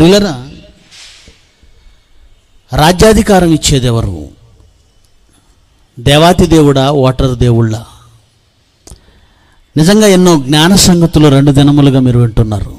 ప్రియులరా రాజ్యాధికారం ఇచ్చేదెవరు? దేవాతి దేవుడా ఓటర్ దేవుళ్ళ? నిజంగా ఎన్నో జ్ఞాన సంగతులు రెండు దినములుగా మీరు వింటున్నారు.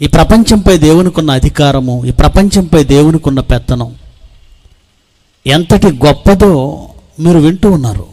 ఈ ప్రపంచంపై దేవునికున్న అధికారము ఈ ప్రపంచంపై దేవునికున్న పెత్తనం ఎంతటి గొప్పదో మీరు వింటూ ఉన్నారు.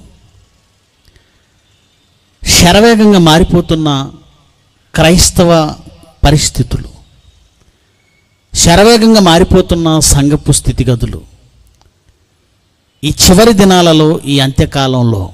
శరవేగంగా మారిపోతున్న క్రైస్తవ పరిస్థితులు. శరవేగంగా మారిపోతున్న సంఘపు స్థితిగతులు. ఈ చివరి దినాలలో ఈ అంత్యకాలంలో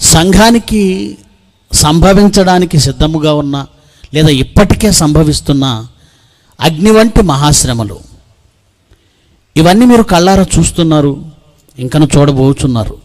సంఘానికి సంభవించడానికి సిద్ధముగా ఉన్న లేదా ఇప్పటికే సంభవిస్తున్న అగ్ని వంటి మహాశ్రమలు. ఇవన్నీ మీరు కళ్ళారా చూస్తున్నారు ఇంకను చూడబోచున్నారు.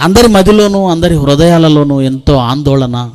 అందరి మదిలోనూ అందరి హృదయాలలోనూ ఎంతో ఆందోళన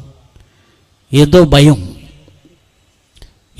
ఏదో భయం.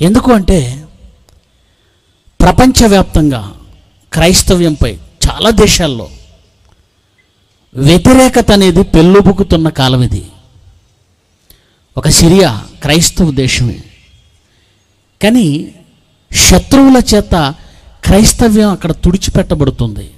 ఎందుకు అంటే ప్రపంచవ్యాప్తంగా క్రైస్తవ్యంపై చాలా దేశాల్లో వ్యతిరేకత అనేది పెళ్ళుబుకుతున్న కాలం ఇది. ఒక సిరియా క్రైస్తవ దేశమే. కానీ శత్రువుల చేత క్రైస్తవ్యం అక్కడ తుడిచిపెట్టబడుతుంది.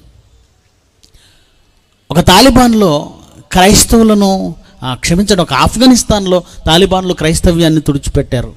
ఒక తాలిబాన్లో క్రైస్తవులను క్షమించడం ఒక ఆఫ్ఘనిస్తాన్లో తాలిబాన్లు క్రైస్తవ్యాన్ని తుడిచిపెట్టారు.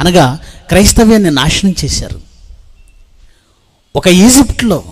అనగా క్రైస్తవ్యాన్ని నాశనం చేశారు. ఒక ఈజిప్ట్లో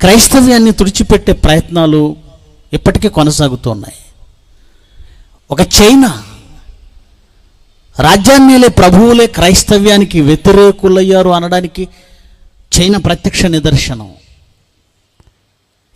క్రైస్తవ్యాన్ని తుడిచిపెట్టే ప్రయత్నాలు ఇప్పటికీ కొనసాగుతున్నాయి. ఒక చైనా రాజ్యాన్నేలే ప్రభువులే క్రైస్తవ్యానికి వ్యతిరేకులయ్యారు అనడానికి చైనా ప్రత్యక్ష నిదర్శనం.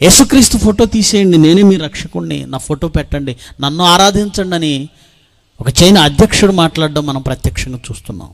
యేసుక్రీస్తు ఫోటో తీసేయండి నేనే మీ రక్షకుణ్ణి. నా ఫోటో పెట్టండి. నన్ను ఆరాధించండి అని ఒక చైనా అధ్యక్షుడు మాట్లాడడం మనం ప్రత్యక్షంగా చూస్తున్నాం.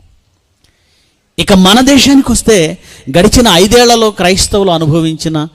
ఇక మన దేశానికి వస్తే గడిచిన ఐదేళ్ళలో క్రైస్తవులు అనుభవించిన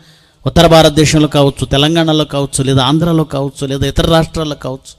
ఉత్తర భారతదేశంలో కావచ్చు తెలంగాణలో కావచ్చు లేదా ఆంధ్రాలో కావచ్చు లేదా ఇతర రాష్ట్రాల్లో కావచ్చు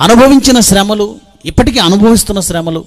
అనుభవించిన శ్రమలు ఇప్పటికీ అనుభవిస్తున్న శ్రమలు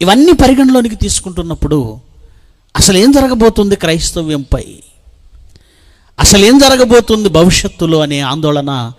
ఇవన్నీ పరిగణలోనికి తీసుకుంటున్నప్పుడు అసలు ఏం జరగబోతుంది క్రైస్తవ్యంపై? అసలు ఏం జరగబోతుంది భవిష్యత్తులో అనే ఆందోళన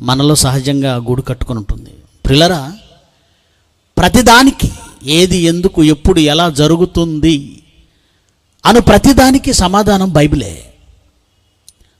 మనలో సహజంగా గూడు కట్టుకుని ఉంటుంది. ప్రిలరా ప్రతిదానికి ఏది ఎందుకు ఎప్పుడు ఎలా జరుగుతుంది అను ప్రతిదానికి సమాధానం బైబిలే.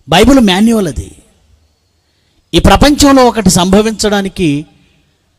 బైబిల్ మాన్యువల్ అది ఈ ప్రపంచంలో ఒకటి సంభవించడానికి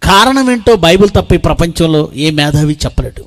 కారణం ఏంటో బైబిల్ తప్ప ఈ ప్రపంచంలో ఏ మేధావి చెప్పలేడు.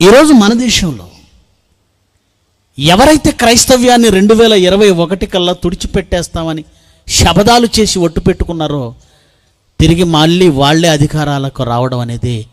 ఈరోజు మన దేశంలో ఎవరైతే క్రైస్తవ్యాన్ని రెండు వేల ఇరవై ఒకటి కల్లా తుడిచిపెట్టేస్తామని శబదాలు చేసి ఒట్టు పెట్టుకున్నారో తిరిగి మళ్ళీ వాళ్ళే అధికారాలకు రావడం అనేది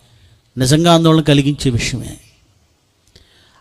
నిజంగా ఆందోళన కలిగించే విషయమే.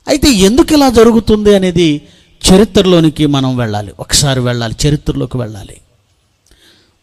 అయితే ఎందుకు ఇలా జరుగుతుంది అనేది చరిత్రలోనికి మనం వెళ్ళాలి. ఒకసారి వెళ్ళాలి చరిత్రలోకి వెళ్ళాలి.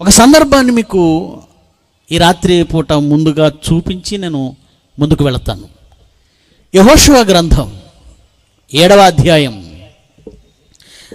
ఒక సందర్భాన్ని మీకు ఈ రాత్రి పూట ముందుగా చూపించి నేను ముందుకు వెళతాను. యహోశివ గ్రంథం ఏడవ అధ్యాయం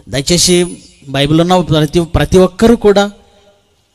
దయచేసి బైబిల్ ఉన్న ప్రతి ప్రతి ఒక్కరూ కూడా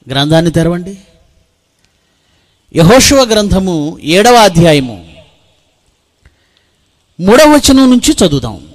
గ్రంథాన్ని తెరవండి. యహోశివ గ్రంథము ఏడవ అధ్యాయము మూడవ వచనం నుంచి చదువుదాం.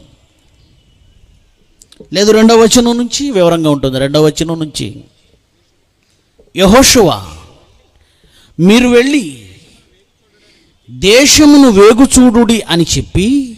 లేదు రెండవ వచనం నుంచి వివరంగా ఉంటుంది. రెండవ వచనం నుంచి. యహోశువ మీరు వెళ్ళి దేశమును వేగుచూడుడి అని చెప్పి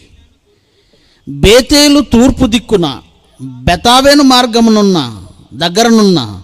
బేతేలు తూర్పు దిక్కున బెతావేను మార్గమునున్న దగ్గరనున్న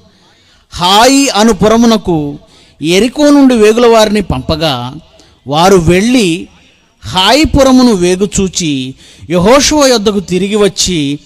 హాయి అను పురమునకు ఎరికో నుండి వేగుల వారిని పంపగా వారు వెళ్ళి హాయిపురమును వేగుచూచి యహోషువ యొద్దకు తిరిగి వచ్చి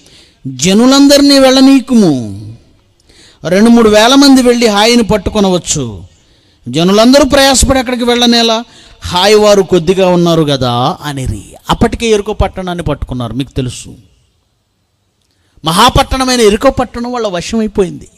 జనులందరినీ వెళ్ళనీకుము. రెండు మూడు వేల మంది వెళ్ళి హాయిని పట్టుకొనవచ్చు. జనులందరూ ప్రయాసపడి అక్కడికి వెళ్ళనేలా హాయి వారు కొద్దిగా ఉన్నారు కదా అనిరి. అప్పటికే ఎరుకో పట్టణాన్ని పట్టుకున్నారు మీకు తెలుసు. మహాపట్టణమైన ఎరుకో పట్టణం వాళ్ళ వశమైపోయింది.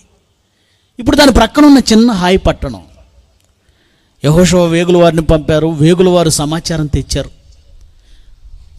ఇప్పుడు దాని ప్రక్కన ఉన్న చిన్న హాయి పట్టణం. యహోషవ వేగుల వారిని పంపారు వేగుల వారు సమాచారం తెచ్చారు.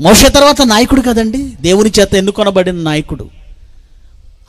మోష తర్వాత నాయకుడు కదండి? దేవుని చేత ఎన్నుకొనబడిన నాయకుడు?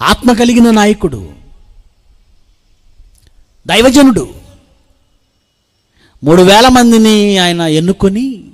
ఆత్మ కలిగిన నాయకుడు. దైవజనుడు. మూడు వేల మందిని ఆయన ఎన్నుకొని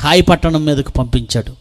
హాయి పట్టణం మీదకు పంపించాడు.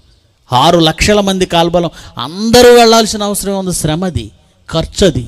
ఆరు లక్షల మంది కాల్బలం. అందరూ వెళ్ళాల్సిన అవసరం ఉంది. శ్రమది ఖర్చు అది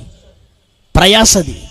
ప్రయాసది.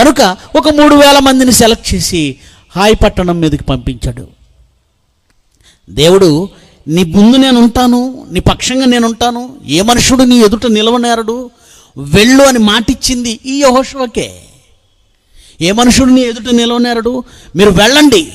గనుక ఒక మూడు వేల మందిని సెలెక్ట్ చేసి హాయ్ పట్టణం మీదకి పంపించాడు. దేవుడు నీ ముందు నేను ఉంటాను నీ పక్షంగా నేను ఉంటాను. ఏ మనుషుడు నీ ఎదుట నిలవనేరడు? వెళ్ళు అని మాటిచ్చింది ఈ యహోషువకే. ఏ మనుషుడిని ఎదుట నిలవనేరడు? మీరు వెళ్ళండి.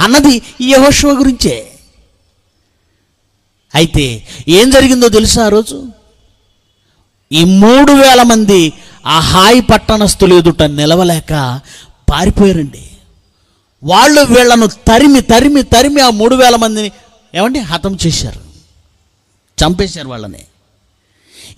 అన్నది ఈ యహోషువ గురించే. అయితే ఏం జరిగిందో తెలుసా ఆ రోజు? ఈ మూడు వేల మంది ఆ హాయి పట్టణస్థులు ఎదుట నిలవలేక పారిపోయారండి. వాళ్ళు వీళ్ళను తరిమి తరిమి తరిమి ఆ మూడు వేల మందిని ఏమండి? హతం చేశారు. చంపేశారు వాళ్ళని.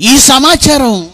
ఈ సమాచారం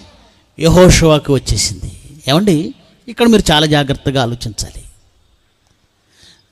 యహోషువాకి వచ్చేసింది. ఏమండి? ఇక్కడ మీరు చాలా జాగ్రత్తగా ఆలోచించాలి.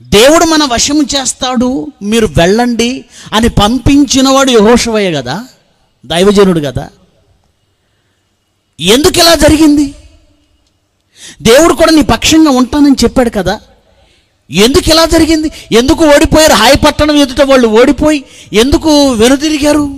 దేవుడు మన వశము చేస్తాడు మీరు వెళ్ళండి అని పంపించినవాడు యహోషవయ్య కదా? దైవజనుడు కదా? ఎందుకు ఇలా జరిగింది? దేవుడు కూడా నీ పక్షంగా ఉంటానని చెప్పాడు కదా? ఎందుకు ఇలా జరిగింది? ఎందుకు ఓడిపోయారు? హాయి పట్టణం ఎదుట వాళ్ళు ఓడిపోయి ఎందుకు వెనుతిరిగారు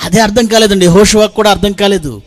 అదే అర్థం కాలేదండి. హోషవాకు కూడా అర్థం కాలేదు.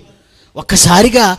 ఒక్కసారిగా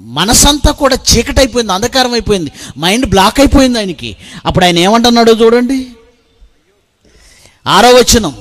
మనసంతా కూడా చీకటైపోయింది అంధకారం అయిపోయింది మైండ్ బ్లాక్ అయిపోయింది ఆయనకి. అప్పుడు ఆయన ఏమంటున్నాడో చూడండి. ఆరో వచనం.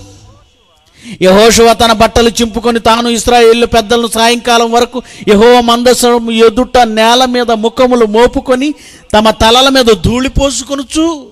యహోషువ తన బట్టలు చింపుకొని తాను ఇస్రాయేళ్ళు పెద్దలను సాయంకాలం వరకు యహోవ మందసం ఎదుట నేల మీద ముఖములు మోపుకొని తమ తలల మీద ధూళి పోసుకొనుచు.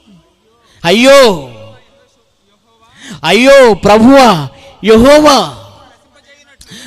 అయ్యో! అయ్యో! ప్రభువా! యహోవా!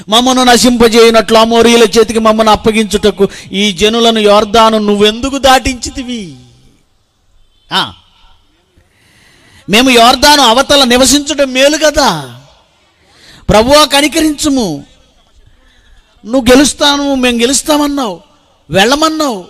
మమ్మను నశింపజేయనట్లు అమోరీల చేతికి మమ్మను అప్పగించుటకు ఈ జనులను యోర్దాను నువ్వెందుకు దాటించితివి? ఆ, మేము యోర్దాను అవతల నివసించడం మేలు కదా? ప్రభువా కనికరించుము. నువ్వు గెలుస్తాను మేము గెలుస్తామన్నావు వెళ్ళమన్నావు.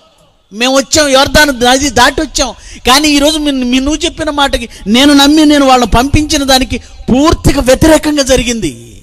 మేము వచ్చాం యోర్దాను నది దాటి వచ్చాం. కానీ ఈరోజు మీ- మీ నువ్వు చెప్పిన మాటకి నేను నమ్మి నేను వాళ్ళని పంపించిన దానికి పూర్తిగా వ్యతిరేకంగా జరిగింది.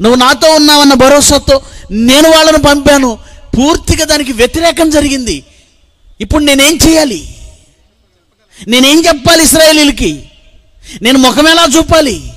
నువ్వు నాతో ఉన్నావన్న భరోసాతో నేను వాళ్ళను పంపాను. పూర్తిగా దానికి వ్యతిరేకం జరిగింది. ఇప్పుడు నేనేం చేయాలి? నేనేం చెప్పాలి ఇస్రాయేలీలకి? నేను ముఖం ఎలా చూపాలి?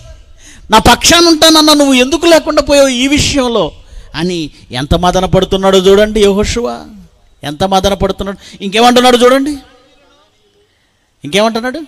నా పక్షాన ఉంటానన్న నువ్వు ఎందుకు లేకుండా పోయావు ఈ విషయంలో? అని ఎంత మదన పడుతున్నాడో చూడండి యహోషువ. ఎంత మదన పడుతున్నాడు? ఇంకేమంటున్నాడు చూడండి. ఇంకేమంటున్నాడు?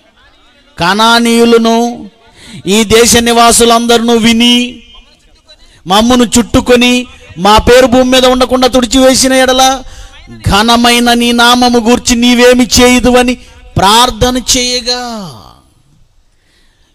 కణానీయులను ఈ దేశ నివాసులందరినూ విని మమ్మను చుట్టుకొని మా పేరు భూమి మీద ఉండకుండా తుడిచివేసిన ఎడల ఘనమైన నీ నామము గూర్చి నీవేమి చేయదు అని ప్రార్థన చేయగా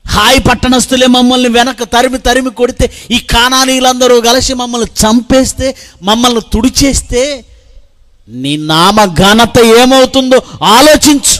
హాయి పట్టణస్థులే మమ్మల్ని వెనక తరిమి తరిమి కొడితే ఈ కానానీలందరూ కలిసి మమ్మల్ని చంపేస్తే మమ్మల్ని తుడిచేస్తే నీ నామ ఘనత ఏమవుతుందో ఆలోచించు.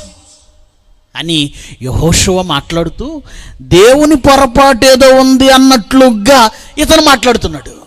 అని యహోశివ మాట్లాడుతూ దేవుని పొరపాటు ఏదో ఉంది అన్నట్లుగా ఇతను మాట్లాడుతున్నాడు.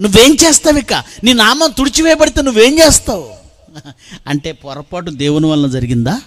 నువ్వేం చేస్తావు ఇక? నీ నామం తుడిచివేయబడితే నువ్వేం చేస్తావు? అంటే పొరపాటు దేవుని వలన జరిగిందా?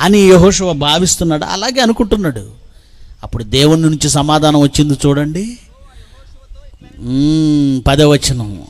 అని యహోశివ భావిస్తున్నాడు. అలాగే అనుకుంటున్నాడు. అప్పుడు దేవుని నుంచి సమాధానం వచ్చింది చూడండి. పదవచనం.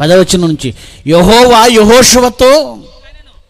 పదవచనం నుంచి యహోవా యహోషువతో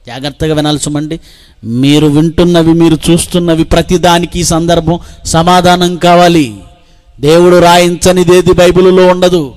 జాగ్రత్తగా వినాలి సుమండి మీరు వింటున్నవి మీరు చూస్తున్నవి ప్రతిదానికి ఈ సందర్భం సమాధానం కావాలి. దేవుడు రాయించనిదేది బైబిల్లో ఉండదు.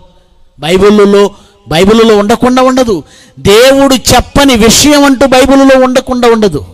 బైబిల్లో బైబిల్లో ఉండకుండా ఉండదు. దేవుడు చెప్పని విషయం అంటూ బైబిల్లో ఉండకుండా ఉండదు.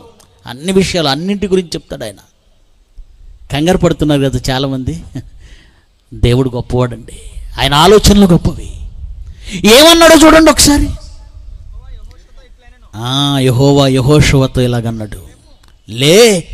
అన్ని విషయాలు అన్నింటి గురించి చెప్తాడు ఆయన. కంగారు పడుతున్నారు కదా చాలామంది. దేవుడు గొప్పవాడండి. ఆయన ఆలోచనలు గొప్పవి. ఏమన్నాడో చూడండి ఒకసారి. యహోవా యహోషువతో ఇలాగన్నాడు. లే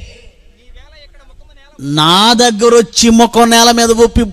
నా దగ్గర వచ్చి ముఖం నేల మీద ఒప్పి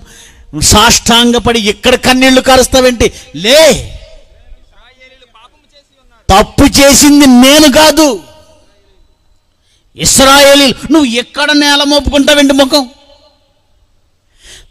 సాష్టాంగపడి ఎక్కడ కన్నీళ్ళు కారుస్తావేంటి? లే తప్పు చేసింది నేను కాదు. ఇస్రాయేలీ నువ్వు ఎక్కడ నేల మోపుకుంటావేంటి ముఖం?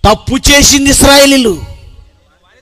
తప్పు చేసింది ఇస్రాయేలీలు. వారి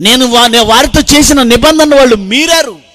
నేను వారితో చేసిన నిబంధన వాళ్ళు మీరారు.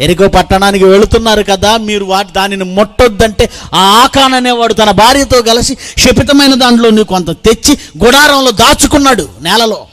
ఎరికో పట్టణానికి వెళుతున్నారు కదా మీరు వాటి దానిని ముట్టొద్దంటే ఆ ఆకాన్ అనేవాడు తన భార్యతో కలిసి శపితమైన దాంట్లో నువ్వు కొంత తెచ్చి గుడారంలో దాచుకున్నాడు నేలలో.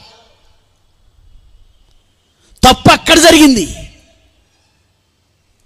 తప్పు అక్కడ జరిగింది.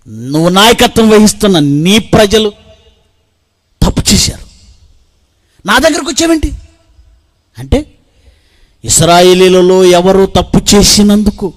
నువ్వు నాయకత్వం వహిస్తున్న నీ ప్రజలు తప్పు చేశారు. నా దగ్గరకు వచ్చావేంటి? అంటే ఇస్రాయేలీలలో ఎవరు తప్పు చేసినందుకు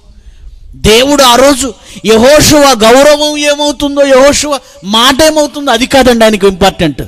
దేవుడు ఆ రోజు యహోశువ గౌరవం ఏమవుతుందో యహోశువ మాట ఏమవుతుందో అది కాదండి ఆయనకు ఇంపార్టెంట్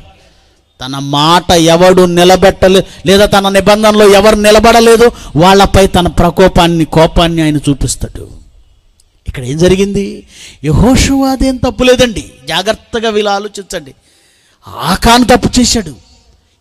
తన మాట ఎవడు నిలబెట్టలే లేదా తన నిబంధనలో ఎవరు నిలబడలేదో వాళ్ళపై తన ప్రకోపాన్ని కోపాన్ని ఆయన చూపిస్తాడు. ఇక్కడ ఏం జరిగింది? యహోశువ అదేం తప్పు లేదండి. జాగ్రత్తగా వీళ్ళు ఆలోచించండి. ఆకాన్ తప్పు చేశాడు.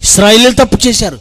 ఇస్రాయిల్ తప్పు చేశారు.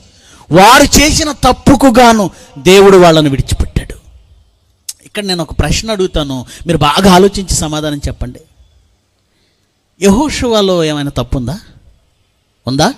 వారు చేసిన తప్పుకు గాను దేవుడు వాళ్ళని విడిచిపెట్టాడు. ఇక్కడ నేను ఒక ప్రశ్న అడుగుతాను. మీరు బాగా ఆలోచించి సమాధానం చెప్పండి. యహోషువాలో ఏమైనా తప్పు ఉందా ఉందా?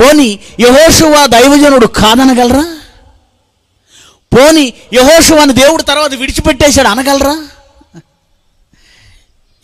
పోని యహోషువా దైవజనుడు కాదనగలరా? పోని యహోషువాని దేవుడు తర్వాత విడిచిపెట్టేశాడు అనగలరా?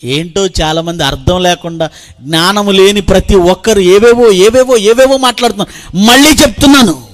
ఏంటో చాలామంది అర్థం లేకుండా జ్ఞానము లేని ప్రతి ఒక్కరు ఏవేవో ఏవేవో ఏవేవో మాట్లాడుతున్నారు. మళ్ళీ చెప్తున్నాను.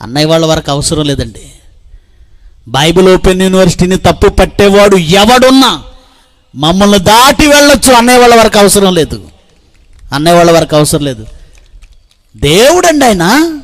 అన్నయ్య వాళ్ళ వరకు అవసరం లేదండి. బైబిల్ ఓపెన్ యూనివర్సిటీని తప్పు పట్టేవాడు ఎవడున్నా మమ్మల్ని దాటి వెళ్ళొచ్చు. అన్నయ్య వాళ్ళ వరకు అవసరం లేదు. అన్నయ్య వాళ్ళ వరకు అవసరం లేదు. దేవుడండి ఆయన.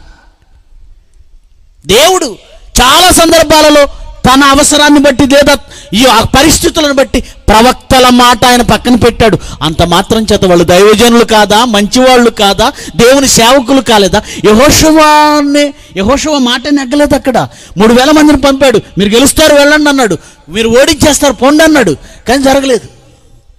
దేవుడు చాలా సందర్భాలలో తన అవసరాన్ని బట్టి లేదా ఈ ఆ పరిస్థితులను బట్టి ప్రవక్తల మాట ఆయన పక్కన పెట్టాడు. అంత మాత్రం చేత వాళ్ళు దైవజనులు కాదా మంచివాళ్ళు కాదా దేవుని సేవకులు కాలేదా? యహోషవాన్ని యహోషవ మాట నెగ్గలేదు అక్కడ. మూడు వేల మందిని పంపాడు. మీరు గెలుస్తారు వెళ్ళండి అన్నాడు. మీరు ఓడించేస్తారు పొండి అన్నాడు. కానీ జరగలేదు.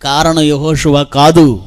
కారణం యహోషువ కాదు.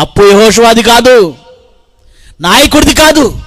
తప్పు యహోషువాది కాదు. నాయకుడిది కాదు.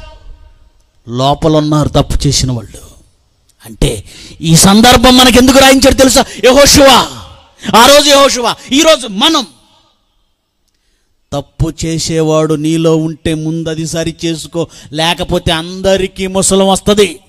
లోపల ఉన్నారు తప్పు చేసిన వాళ్ళు. అంటే ఈ సందర్భం మనకి ఎందుకు రాయించాడు తెలుసా? యహోశివా ఆ రోజు యహోశివా ఈరోజు మనం. తప్పు చేసేవాడు నీలో ఉంటే ముందు అది సరి చేసుకో లేకపోతే అందరికీ ముసలం వస్తుంది.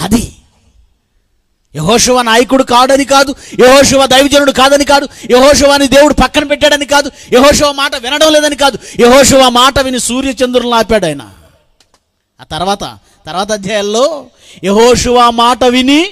అది. యహోశివ నాయకుడు కాడని కాదు యహోశివ దైవజనుడు కాదని కాదు యహోశివాని దేవుడు పక్కన పెట్టాడని కాదు యహోశివ మాట వినడం లేదని కాదు యహోశివ మాట విని సూర్యచంద్రులను ఆపాడు ఆయన. ఆ తర్వాత తర్వాత అధ్యాయాల్లో యహోషువ మాట విని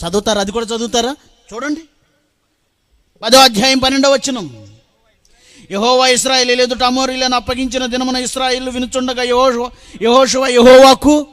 చదువుతారా? అది కూడా చదువుతారా? చూడండి. పదో అధ్యాయం పన్నెండవ వచ్చినం యహోవా ఇస్రాయిల్ ఎదుట అమోరీలను అప్పగించిన దినమున ఇస్రాయిల్ వినుచుండగా యహోషు యహోషువ యహోవాకు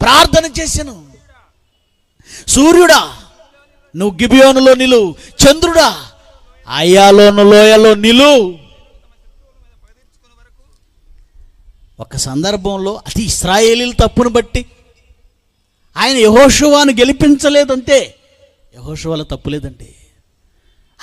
ప్రార్థన చేశాను. సూర్యుడా నువ్వు గిబియోనులో నిలు చంద్రుడా అయ్యాలోను లోయలో నిలు. ఒక సందర్భంలో అది ఇస్రాయేలీల తప్పును బట్టి ఆయన యహోషువాను గెలిపించలేదంటే యహోషువాల తప్పు లేదండి.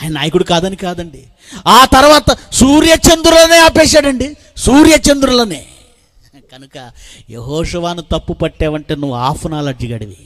ఆయన నాయకుడు కాదని కాదండి. ఆ తర్వాత సూర్యచంద్రులనే ఆపేశాడండి. సూర్యచంద్రులనే. కనుక యహోషువాను తప్పు పట్టావంటే నువ్వు ఆఫ్ నాలెడ్జ్ గడివి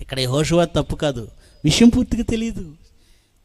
ఇక్కడ యహోషువా తప్పు కాదు. విషయం పూర్తిగా తెలియదు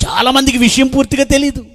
చాలామందికి విషయం పూర్తిగా తెలియదు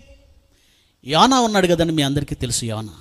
యోనా ఉన్నాడు కదండి మీ అందరికీ తెలుసు యోనా.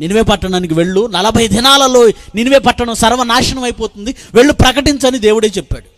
నినివే పట్టణానికి వెళ్ళు. నలభై దినాలలో నినివే పట్టణం సర్వనాశనం అయిపోతుంది. వెళ్ళు ప్రకటించని దేవుడే చెప్పాడు.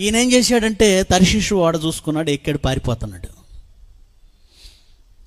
ఈయన ఏం చేశాడంటే తరిశిషు వాడ చూసుకున్నాడు ఎక్కాడు పారిపోతున్నాడు.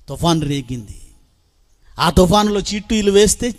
తుఫాన్ రేగింది. ఆ తుఫానులో చీటీలు వేస్తే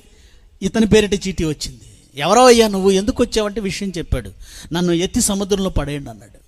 ఇతని పేరిట చీటీ వచ్చింది. ఎవరో అయ్యా నువ్వు ఎందుకు వచ్చావంటే విషయం చెప్పాడు. నన్ను ఎత్తి సముద్రంలో పడేయండి అన్నాడు.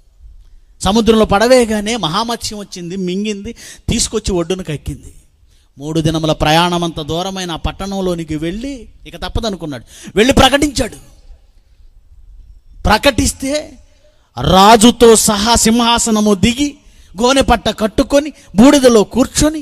సముద్రంలో పడవేగానే మహామత్స్యం వచ్చింది మింగింది తీసుకొచ్చి ఒడ్డును కక్కింది. మూడు దినముల ప్రయాణం అంత దూరమైన ఆ పట్టణంలోనికి వెళ్ళి ఇక తప్పదనుకున్నాడు. వెళ్ళి ప్రకటించాడు. ప్రకటిస్తే రాజుతో సహా సింహాసనము దిగి గోనె పట్ట కట్టుకొని బూడిదలో కూర్చొని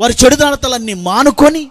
వారి చెడుదనతలన్నీ మానుకొని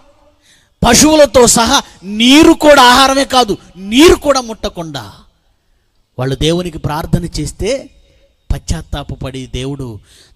పశువులతో సహా నీరు కూడా ఆహారమే కాదు నీరు కూడా ముట్టకుండా వాళ్ళు దేవునికి ప్రార్థన చేస్తే పశ్చాత్తాపపడి దేవుడు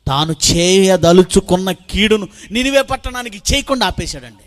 తాను చేయదలుచుకున్న కీడును నినివే పట్టణానికి చేయకుండా ఆపేశాడండి.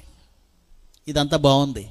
ఇదంతా బాగుంది.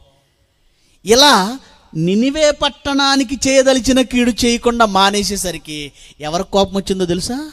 ఇలా నినివే పట్టణానికి చేయదలిచిన కీడు చేయకుండా మానేసేసరికి ఎవరికి కోపం వచ్చిందో తెలుసా?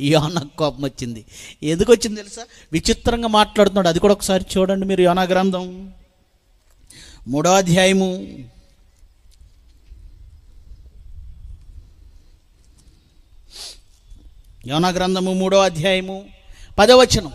యోనాకు కోపం వచ్చింది. ఎందుకు వచ్చింది తెలుసా? విచిత్రంగా మాట్లాడుతున్నాడు. అది కూడా ఒకసారి చూడండి మీరు యోనా గ్రంథం. మూడో అధ్యాయము. యోనా గ్రంథము మూడో అధ్యాయము పదవచనం.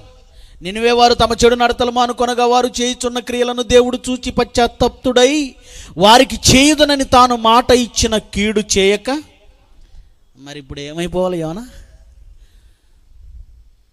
నినివే వారు తమ చెడు నడతలు మానుకొనగా వారు చేయుచున్న క్రియలను దేవుడు చూచి పశ్చాత్తప్తుడై వారికి చేయుదనని తాను మాట ఇచ్చిన కీడు చేయక. మరి ఇప్పుడు ఏమైపోవాలి యోనా?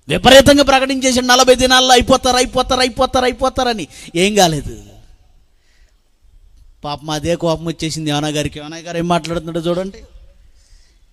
విపరీతంగా ప్రకటించేసి నలభై దినాల్లో అయిపోతారు అయిపోతారు అయిపోతారు అయిపోతారని. ఏం కాలేదు. పాపం అదే కోపం వచ్చేసింది యోనా గారికి. యోనా గారు ఏం మాట్లాడుతున్నాడో చూడండి.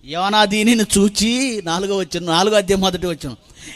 యవనా దీనిని చూచి నాలుగో వచ్చిన నాలుగో అధ్యాయం మొదటి వచ్చిన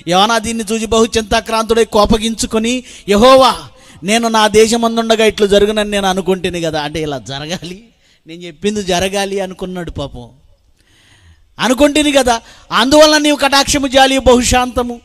యోనా దీన్ని చూచి బహు చింతాక్రాంతుడై కోపగించుకొని యహోవా నేను నా దేశమందుండగా ఇట్లు జరుగునని నేను అనుకుంటేనే కదా. అంటే ఇలా జరగాలి నేను చెప్పింది జరగాలి అనుకున్నాడు పాపం. అనుకుంటేనే కదా. అందువల్ల నీవు కటాక్షము జాలి బహుశాంతము.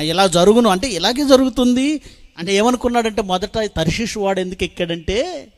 ఇలా జరుగును. అంటే ఇలాగే జరుగుతుంది. అంటే ఏమనుకున్నాడంటే మొదట తర్షిష్ వాడు ఎందుకు ఎక్కాడంటే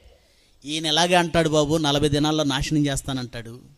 ఈయన ఎలాగే అంటాడు బాబు నలభై దినాల్లో నాశనం చేస్తానంటాడు.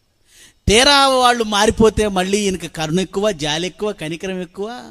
తీరా వాళ్ళు మారిపోతే మళ్ళీ ఈయనకి కరుణ ఎక్కువ జాలి ఎక్కువ కనికరం ఎక్కువ.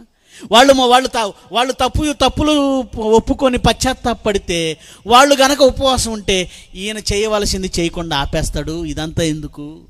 వాళ్ళు వాళ్ళు తా వాళ్ళు తప్పు తప్పులు ఒప్పుకొని పశ్చాత్తాపడితే వాళ్ళు గనక ఉపవాసం ఉంటే ఈయన చేయవలసింది చేయకుండా ఆపేస్తాడు. ఇదంతా ఎందుకు?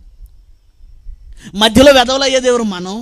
మధ్యలో వెదవలయ్యేది ఎవరు? మనం.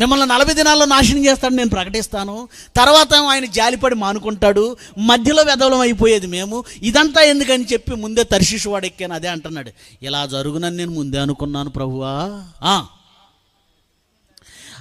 మిమ్మల్ని నలభై దినాల్లో నాశనం చేస్తాడు నేను ప్రకటిస్తాను. తర్వాత ఆయన జాలిపడి మానుకుంటాడు. మధ్యలో వెదవలం అయిపోయేది మేము. ఇదంతా ఎందుకని చెప్పి ముందే తర్శిషు వాడు ఎక్కాను. అదే అంటున్నాడు. ఇలా జరుగునని నేను ముందే అనుకున్నాను ప్రభువా. ఆ.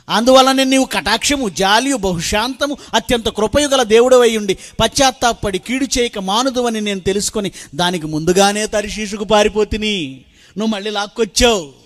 అందువలన నీవు కటాక్షము జాలియు బహుశాంతము అత్యంత కృపయుగల దేవుడు ఉండి పశ్చాత్తాపడి కీడు చేయక మానుదువని నేను తెలుసుకొని దానికి ముందుగానే తరిశీషుకు పారిపోతిని. నువ్వు మళ్ళీ లాక్కొచ్చావు.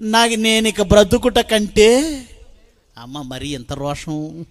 నాకు నేను ఇక బ్రతుకుట కంటే అమ్మ మరి ఎంత రోషం.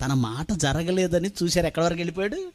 తన మాట జరగలేదని చూశారు. ఎక్కడి వరకు వెళ్ళిపోయాడు?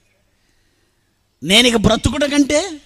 నేను ఇక బ్రతుకుట కంటే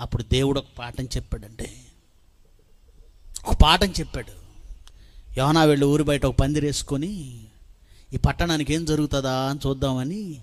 అప్పుడు దేవుడు ఒక పాఠం చెప్పాడండి ఒక పాఠం చెప్పాడు. యోనా వెళ్ళి ఊరి బయట ఒక పందిరి వేసుకొని ఈ పట్టణానికి ఏం జరుగుతుందా అని చూద్దామని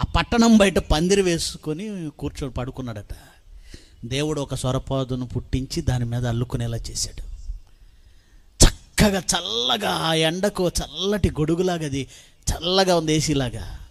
ఆ పట్టణం బయట పందిరి వేసుకొని కూర్చొని పడుకున్నాడట. దేవుడు ఒక సొరపాదును పుట్టించి దాని మీద అల్లుకునేలా చేశాడు. చక్కగా చల్లగా ఆ ఎండకు చల్లటి గొడుగులాగా అది చల్లగా ఉంది ఏసీలాగా.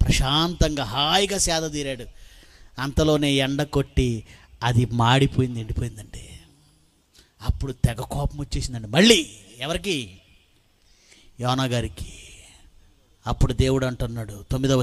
ప్రశాంతంగా హాయిగా సేద తీరాడు. అంతలోనే ఎండ కొట్టి అది మాడిపోయింది ఎండిపోయిందండి అప్పుడు తెగ కోపం వచ్చేసిందండి. మళ్ళీ ఎవరికి? యోనా గారికి. అప్పుడు దేవుడు అంటున్నాడు తొమ్మిదవ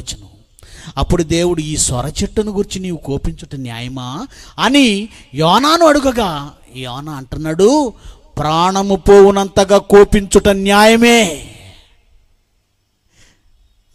అప్పుడు దేవుడు ఈ సొర చెట్టును గురించి నీవు కోపించుట న్యాయమా? అని యోనాను అడుగగా యోన అంటున్నాడు ప్రాణము పోవునంతగా కోపించుట న్యాయమే.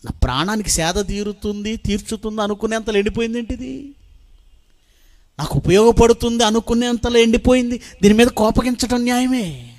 నా ప్రాణానికి సేద తీరుతుంది తీర్చుతుంది అనుకునేంతలో ఎండిపోయింది ఏంటిది నాకు ఉపయోగపడుతుంది అనుకునేంతలో ఎండిపోయింది దీని మీద కోపగించటం న్యాయమే.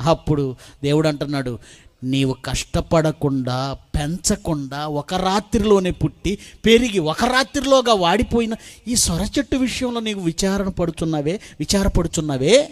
అప్పుడు దేవుడు అంటున్నాడు నీవు కష్టపడకుండా పెంచకుండా ఒక రాత్రిలోనే పుట్టి పెరిగి ఒక రాత్రిలోగా వాడిపోయిన ఈ సొర చెట్టు విషయంలో నీకు విచారణ పడుచున్నావే విచారపడుచున్నావే?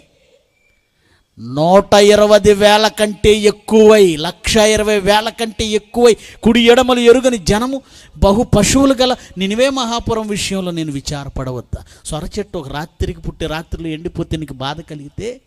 నూట ఇరవై వేల కంటే ఎక్కువై లక్ష ఇరవై వేల కంటే ఎక్కువై కుడి ఎడమలు ఎరుగని జనము బహు పశువులు గల నినివే మహాపురం విషయంలో నేను విచారపడవద్దా. సొర చెట్టు ఒక రాత్రికి పుట్టి రాత్రిలో ఎండిపోతే నీకు బాధ కలిగితే?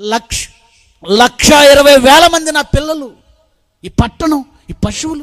లక్ష లక్ష ఇరవై వేల మంది నా పిల్లలు ఈ పట్టణం ఈ పశువులు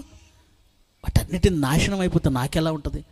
వాటన్నిటిని నాశనం అయిపోతే నాకెలా ఉంటుంది?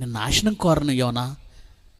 నేను నాశనం కోరను యోనా.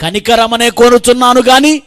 కనికరమనే కోరుచున్నాను కానీ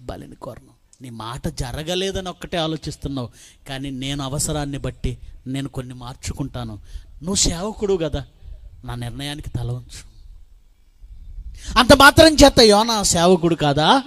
బలిని కోరను. నీ మాట జరగలేదని ఒక్కటే ఆలోచిస్తున్నావు కానీ నేను అవసరాన్ని బట్టి నేను కొన్ని మార్చుకుంటాను. నువ్వు సేవకుడు కదా నా నిర్ణయానికి తల ఉంచు. అంత మాత్రం చేత యోనా సేవకుడు కాదా?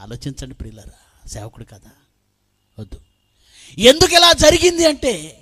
ఆలోచించండి ప్రియులరా సేవకుడు కదా? వద్దు. ఎందుకు ఇలా జరిగింది అంటే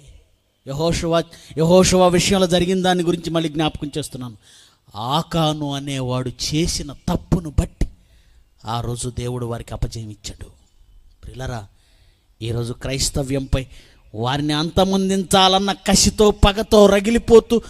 యహోషువ యహోషువ విషయంలో జరిగిన దాని గురించి మళ్ళీ జ్ఞాపకం చేస్తున్నాను. ఆకాను అనేవాడు చేసిన తప్పును బట్టి ఆ రోజు దేవుడు వారికి అపజయం ఇచ్చాడు. ప్రిలరా ఈరోజు క్రైస్తవ్యంపై వారిని అంతమొందించాలన్న కసితో పగతో రగిలిపోతూ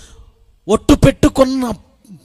ఒట్టు పెట్టుకున్న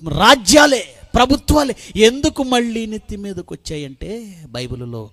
రాజ్యాలే ప్రభుత్వాలే ఎందుకు మళ్ళీ నెత్తి మీదకి వచ్చాయంటే బైబిల్లో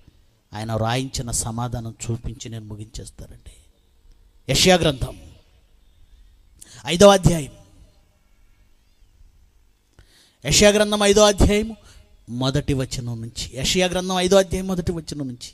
ఆయన రాయించిన సమాధానం చూపించి నేను ముగించేస్తానండి. యష్యా గ్రంథం ఐదవ అధ్యాయం. యష్యా గ్రంథం ఐదో అధ్యాయం మొదటి వచనం నుంచి. యషియా గ్రంథం ఐదో అధ్యాయం మొదటి వచనం నుంచి.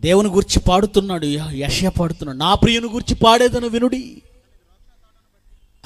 దేవుని గురించి పాడుతున్నాడు. యషయా పాడుతున్నాడు. నా ప్రియుని గురించి పాడేదను వినుడి.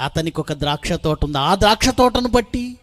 అతనికి ఒక ద్రాక్ష తోట ఉంది. ఆ ద్రాక్ష తోటను బట్టి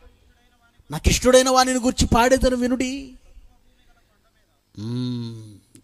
నాకు ఇష్టడైన వానిని గురించి పాడేదను వినుడి.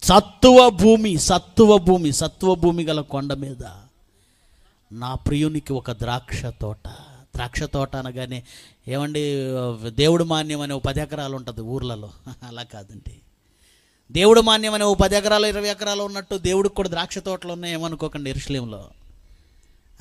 సత్వ సత్తువ భూమి సత్తువ భూమి సత్వ భూమి గల కొండ మీద నా ప్రియునికి ఒక ద్రాక్ష తోట. ద్రాక్ష తోట అనగానే ఏమండి దేవుడు మాన్యం అనే ఒక పది ఎకరాలు ఉంటుంది ఊర్లలో. అలా కాదండి. దేవుడు మాన్యం అనే ఓ పది ఎకరాలు ఇరవై ఎకరాలు ఉన్నట్టు దేవుడికి కూడా ద్రాక్ష తోటలు ఉన్నాయి ఏమనుకోకండి ఎరుసలేంలో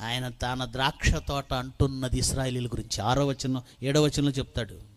ఆయన తన ద్రాక్ష తోట అంటున్నది ఇస్రాయలీల గురించి. ఆరో వచనం ఏడో వచనంలో చెప్తాడు.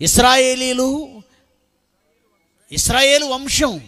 ఇస్రాయేలీలు ఇస్రాయేలు వంశం.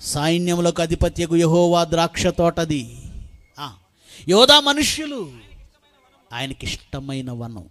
సైన్యములకు అధిపత్యకు యహోవా ద్రాక్ష తోటది. యోధా మనుష్యులు ఆయనకి ఇష్టమైన వనం.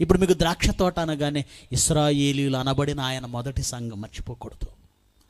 ఇప్పుడు మీకు ద్రాక్ష తోట అనగానే ఇస్రాయేలీలు అనబడిన ఆయన మొదటి సంఘం మర్చిపోకూడదు.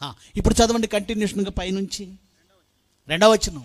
ఆ, ఇప్పుడు చదవండి కంటిన్యూషన్గా పైనుంచి. రెండవ వచనం.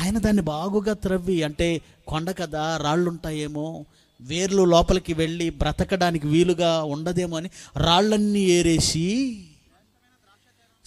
ఆయన దాన్ని బాగుగా త్రవ్వి అంటే కొండ కదా రాళ్ళు ఉంటాయేమో వేర్లు లోపలికి వెళ్ళి బ్రతకడానికి వీలుగా ఉండదేమో అని రాళ్ళన్నీ ఏరేసి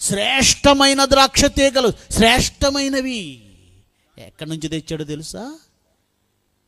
శ్రేష్టమైన ద్రాక్ష తీగలు శ్రేష్టమైనవి. ఎక్కడి నుంచి తెచ్చాడో తెలుసా?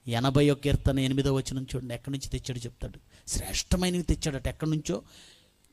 ఎనభై ఒక కీర్తన ఎనిమిదో వచ్చిన చూడండి. ఎక్కడి నుంచి తెచ్చాడు చెప్తాడు. శ్రేష్టమైనవి తెచ్చాడట. ఎక్కడి నుంచో?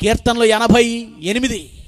కీర్తనలో ఎనభై ఎనిమిది.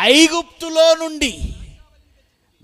ఐగుప్తులో నుండి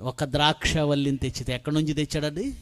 ఒక ద్రాక్ష వల్లిని తెచ్చితే ఎక్కడి నుంచి తెచ్చాడండి?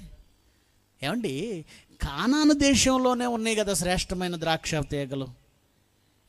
ఏమండి కానాను దేశంలోనే ఉన్నాయి కదా శ్రేష్టమైన ద్రాక్ష తీగలు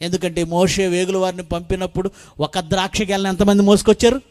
ఎందుకంటే మోషే వేగుల వారిని పంపినప్పుడు ఒక ద్రాక్షకి వెళ్ళిన ఎంతమంది మోసుకొచ్చారు?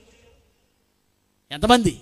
ఎంతమంది?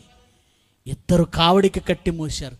ఇద్దరు కావడికి కట్టి మోశారు.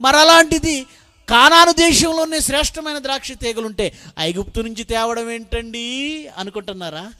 మరి అలాంటిది కానాను దేశంలోనే శ్రేష్టమైన ద్రాక్ష తీగలుంటే ఐగుప్తు నుంచి తేవడం ఏంటండి అనుకుంటున్నారా?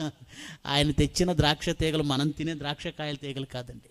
ఆయన తెచ్చిన ద్రాక్ష తీగలు మనం తినే ద్రాక్ష కాయల తీగలు కాదండి.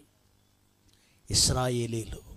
ఇస్రాయేలీలు.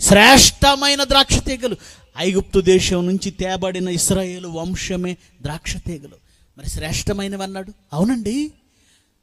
శ్రేష్టమైన ద్రాక్ష తీగలు ఐగుప్తు దేశం నుంచి తేబడిన ఇస్రాయేలు వంశమే ద్రాక్ష తీగలు మరి శ్రేష్టమైనవి అన్నాడు అవునండి.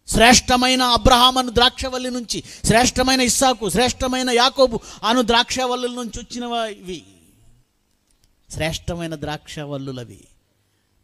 శ్రేష్టమైన అబ్రహామను ద్రాక్షవల్లి నుంచి శ్రేష్టమైన ఇస్సాకు శ్రేష్టమైన యాకోబు అను ద్రాక్షవల్లుల నుంచి వచ్చినవా ఇవి శ్రేష్టమైన ద్రాక్షవల్లులవి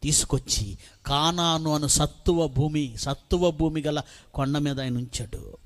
తీసుకొచ్చి కానాను అను సత్తువ భూమి సత్తువ భూమి గల కొండ మీద ఆయన ఉంచాడు.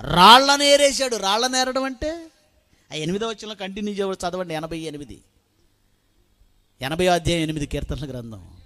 రాళ్ళ రాళ్ళను రాళ్ళ రాళ్ళను ఏరడం అంటే? ఆ ఎనిమిదో వచ్చిన కంటిన్యూ చేయవచ్చు చదవండి ఎనభై ఎనిమిది. ఎనభై అధ్యాయం ఎనిమిది కీర్తనల గ్రంథం.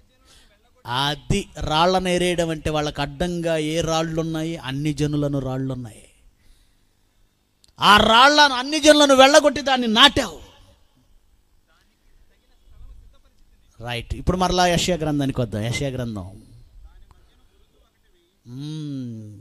అది రాళ్ళను నేరేయడం అంటే వాళ్ళకి అడ్డంగా ఏ రాళ్ళు ఉన్నాయి అన్ని జనులను రాళ్ళు ఉన్నాయి ఆ రాళ్ళను అన్ని జనులను వెళ్ళగొట్టి దాన్ని నాటావు. రైట్ ఇప్పుడు మరలా యశయ గ్రంథానికి వద్దాం. యశయ గ్రంథం.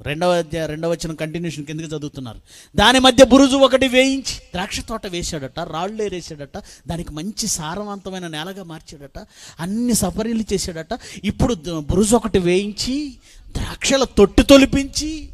రెండవ అధ్యాయ రెండవ వచ్చిన కంటిన్యూషన్ కిందకి చదువుతున్నారు. దాని మధ్య బురుజు ఒకటి వేయించి ద్రాక్ష తోట వేసాడట రాళ్ళు ఏరేసాడట దానికి మంచి సారవంతమైన నేలగా మార్చాడట అన్ని సఫరీలు చేశాడట. ఇప్పుడు బురుజు ఒకటి వేయించి ద్రాక్షల తొట్టి తొలిపించి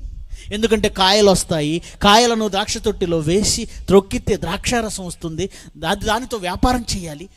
ఎందుకంటే కాయలు వస్తాయి కాయలను ద్రాక్ష తొట్టిలో వేసి త్రొక్కితే ద్రాక్షారసం వస్తుంది. దాని దానితో వ్యాపారం చేయాలి.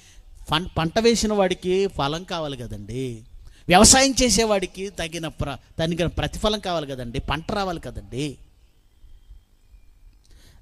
పం పంట వేసిన వాడికి ఫలం కావాలి కదండి. వ్యవసాయం చేసేవాడికి తగిన ప్ర తగిన ప్రతిఫలం కావాలి కదండి పంట రావాలి కదండి.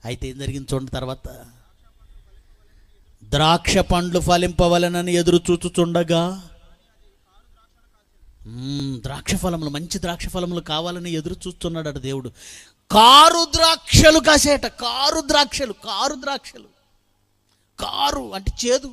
అయితే ఏం జరిగింది చూడండి తర్వాత. ద్రాక్ష పండ్లు ఫలింపవలనని ఎదురు చూచుచుండగా ద్రాక్ష ఫలములు మంచి ద్రాక్ష ఫలములు కావాలని ఎదురు చూస్తున్నాడట దేవుడు. కారు ద్రాక్షలు కాసేట కారు ద్రాక్షలు కారు ద్రాక్షలు. కారు అంటే చేదు.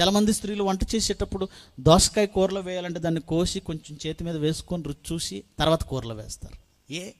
చాలామంది స్త్రీలు వంట చేసేటప్పుడు దోసకాయ కూరలో వేయాలంటే దాన్ని కోసి కొంచెం చేతి మీద వేసుకొని రుచి చూసి తర్వాత కూరలో వేస్తారు. ఏ?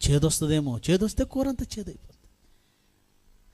చేదొస్తుందేమో. చేదొస్తే కూర అంతా చేదైపోతుంది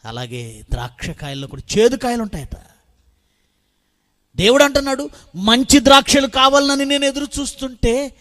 అలాగే ద్రాక్ష కాయల్లో కూడా చేదు కాయలు ఉంటాయట దేవుడు అంటున్నాడు మంచి ద్రాక్షలు కావాలని నేను ఎదురు చూస్తుంటే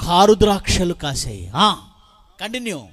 కారు ద్రాక్షలు కాసాయి కంటిన్యూ.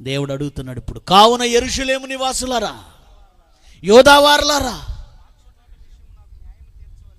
దేవుడు అడుగుతున్నాడు ఇప్పుడు కావున ఎరుషులేము నివాసులారా యోధావారులారా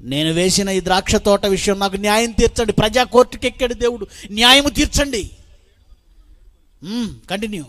నేను వేసిన ఈ ద్రాక్ష తోట విషయం నాకు న్యాయం తీర్చండి. ప్రజా కోర్టుకి ఎక్కాడు దేవుడు. న్యాయము తీర్చండి. కంటిన్యూ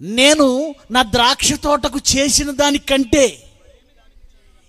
నేను నా ద్రాక్ష తోటకు చేసిన దానికంటే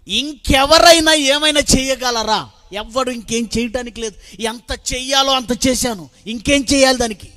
ఇంకెవరైనా ఏమైనా చేయగలరా? ఎవ్వడు ఇంకేం చేయటానికి లేదు. ఎంత చెయ్యాలో అంత చేశాను. ఇంకేం చేయాలి దానికి?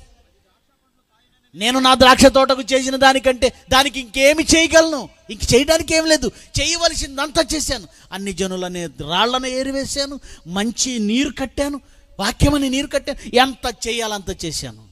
నేను నా ద్రాక్ష తోటకు చేసిన దానికంటే దానికి ఇంకేమి చేయగలను? ఇంక చేయడానికి ఏం లేదు. చేయవలసిందంతా చేశాను. అన్ని జనులని రాళ్ళను ఏరివేశాను. మంచి నీరు కట్టాను. వాక్యమని నీరు కట్టాను. ఎంత చేయాలంత చేశాను.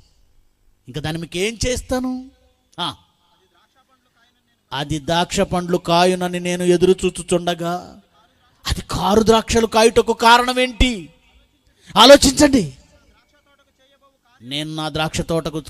ఇంకా దాని మీకు ఏం చేస్తాను అది ద్రాక్ష పండ్లు కాయునని నేను ఎదురు చూచుచుండగా అది కారు ద్రాక్షలు కాయుటకు కారణం ఏంటి? ఆలోచించండి. నేను నా ద్రాక్ష తోటకు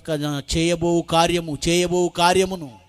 చేయబో కార్యము చేయబో కార్యమును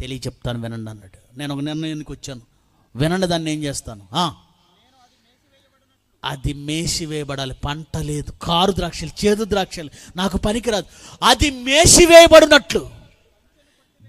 తెలియచెప్తాను వినండి అన్నాడు నేను ఒక నిర్ణయానికి వచ్చాను. వినండి దాన్ని ఏం చేస్తాను? అది మేసివేయబడాలి. పంట లేదు. కారు ద్రాక్షలు చేదు ద్రాక్షలు. నాకు పనికిరాదు. అది మేసివేయబడినట్లు.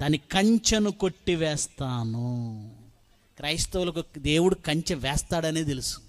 దాని కంచెను కొట్టి వేస్తాను. క్రైస్తవులకు దేవుడు కంచె వేస్తాడనే తెలుసు.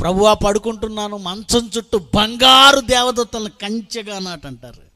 ప్రభువా పడుకుంటున్నాను మంచం చుట్టూ బంగారు దేవదత్తలను కంచెగా నాటంటారు.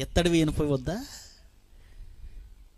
ఎత్తడివి వినిపోయి వద్దా?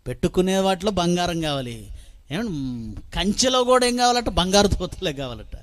పెట్టుకునే వాటిలో బంగారం కావాలి. ఏమంటే కంచెలో కూడా ఏం కావాలట? బంగారు దూతలే కావాలట.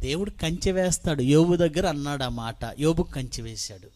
దేవుడు కంచె వేస్తాడు. యోబు దగ్గర అన్నాడు ఆ మాట. యోబు కంచె వేశాడు.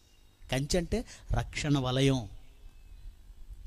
కంచె అంటే రక్షణ వలయం.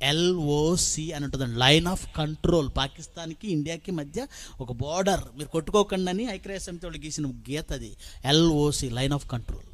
ఎల్ఓసి అని ఉంటుందండి. లైన్ ఆఫ్ కంట్రోల్ పాకిస్తాన్కి ఇండియాకి మధ్య ఒక బార్డర్ మీరు కొట్టుకోకండి అని ఐక్యరాజ్య సమితి వాళ్ళు గీసిన గీత అది. ఎల్ఓసి లైన్ ఆఫ్ కంట్రోల్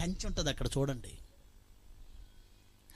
కంచె ఉంటుంది అక్కడ చూడండి.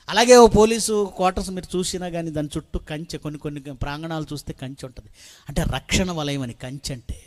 అలాగే ఓ పోలీసు క్వార్టర్స్ మీరు చూసినా కానీ దాని చుట్టూ కంచె కొన్ని కొన్ని ప్రాంగణాలు చూస్తే కంచె ఉంటుంది. అంటే రక్షణ వలయం అని కంచె అంటే.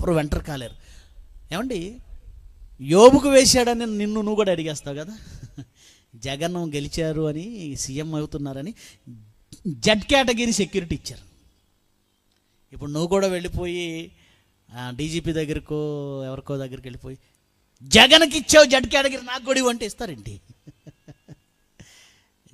ఎవరు వెంటర్ కాలేరు. ఏమండి? యోబుకు వేశాడని నిన్ను నువ్వు కూడా అడిగేస్తావు కదా? జగన్ గెలిచారు అని సీఎం అవుతున్నారని జడ్ కేటగిరీ సెక్యూరిటీ ఇచ్చారు. ఇప్పుడు నువ్వు కూడా వెళ్ళిపోయి డీజీపీ దగ్గరకో ఎవరికో దగ్గరికి వెళ్ళిపోయి జగన్కి ఇచ్చావు జడ్ కేటగిరీ నాకు కూడా ఇవ్వంటే ఇస్తారేంటి?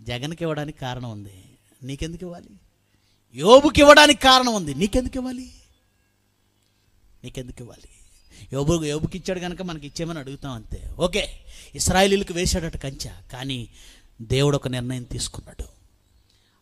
జగన్కి ఇవ్వడానికి కారణం ఉంది. నీకెందుకు ఇవ్వాలి? యోబుకి ఇవ్వడానికి కారణం ఉంది. నీకెందుకు ఇవ్వాలి? నీకెందుకు ఇవ్వాలి? యోబు యోబుకి ఇచ్చాడు కనుక మనకి ఇచ్చేమని అడుగుతాం అంతే. ఓకే ఇస్రాయలీలకు వేశాడట కంచె కానీ దేవుడు ఒక నిర్ణయం తీసుకున్నాడు.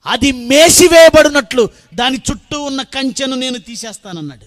అది మేసివేయబడినట్లు దాని చుట్టూ ఉన్న కంచెను నేను తీసేస్తానన్నాడు.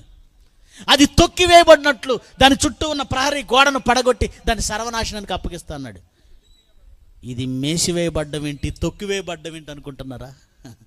అది తొక్కివేయబడినట్లు దాని చుట్టూ ఉన్న ప్రహరీ గోడను పడగొట్టి దాని సర్వనాశనానికి అప్పగిస్తా అన్నాడు ఇది మేసివేయబడ్డం ఏంటి తొక్కివేయబడ్డం ఏంటి అనుకుంటున్నారా?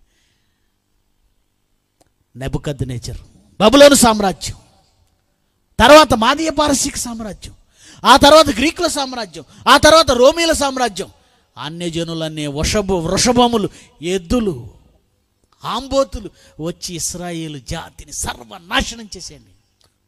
నెబుకద్ నేచర్ బబులోను సామ్రాజ్యం. తర్వాత మాదీయ పారసీక సామ్రాజ్యం ఆ తర్వాత గ్రీకుల సామ్రాజ్యం ఆ తర్వాత రోమీల సామ్రాజ్యం అన్యజనులనే వృషభ వృషభములు ఎద్దులు ఆంబోతులు వచ్చి ఇస్రాయేలు జాతిని సర్వనాశనం చేసేయండి.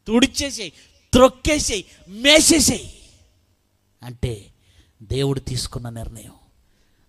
తుడిచేసేయి త్రొక్కేసేయి మేసేసేయి అంటే దేవుడు తీసుకున్న నిర్ణయం.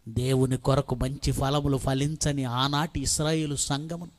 దేవుని కొరకు మంచి ఫలములు ఫలించని ఆనాటి ఇస్రాయేలు సంఘమును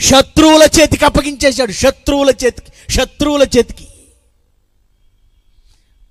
శత్రువుల చేతికి అప్పగించేశాడు. శత్రువుల చేతికి శత్రువుల చేతికి.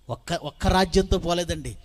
ఒక్క ఒక్క రాజ్యంతో పోలేదండి.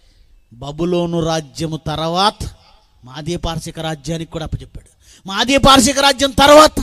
బబులోను రాజ్యము తర్వాత మాదీ పార్శిక రాజ్యానికి కూడా అప్పచెప్పాడు. మాదీ పార్శిక రాజ్యం తర్వాత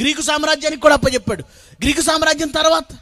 గ్రీకు సామ్రాజ్యానికి కూడా అప్పచెప్పాడు. గ్రీకు సామ్రాజ్యం తర్వాత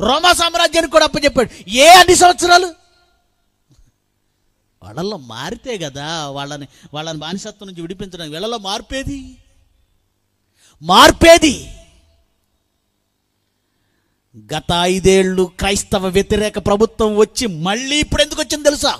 రోమా సామ్రాజ్యానికి కూడా అప్పచెప్పాడు. ఏ అన్ని సంవత్సరాలు? వాళ్ళల్లో మారితే కదా వాళ్ళని వాళ్ళని బానిసత్వం నుంచి విడిపించడానికి వీళ్ళలో మార్పేది? మార్పేది? గత ఐదేళ్ళు క్రైస్తవ వ్యతిరేక ప్రభుత్వం వచ్చి మళ్ళీ ఇప్పుడు ఎందుకు వచ్చింది తెలుసా?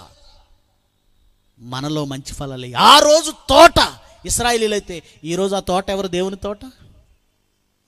మనలో మంచి ఫలాలు ఆ రోజు తోట ఇస్రాయిలీలు అయితే ఈరోజు ఆ తోట ఎవరు? దేవుని తోట?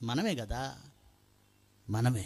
మనమే కదా. మనమే.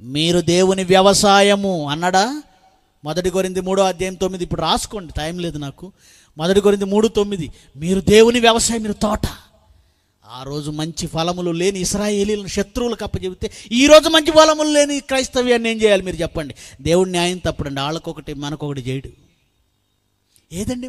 మీరు దేవుని వ్యవసాయము అన్నడా? మొదటి కొరింది మూడో అధ్యాయం తొమ్మిది. ఇప్పుడు రాసుకోండి టైం లేదు నాకు. మొదటి కొరింది మూడు తొమ్మిది. మీరు దేవుని వ్యవసాయం మీరు తోట. ఆ రోజు మంచి ఫలములు లేని ఇస్రాయేలీలను శత్రువులకు అప్పచెబితే ఈ రోజు మంచి ఫలములు లేని క్రైస్తవ్యాన్ని ఏం చేయాలి మీరు చెప్పండి? దేవుడు న్యాయం తప్పడండి. వాళ్ళకొకటి మనకొకటి చేయడు ఏదండి?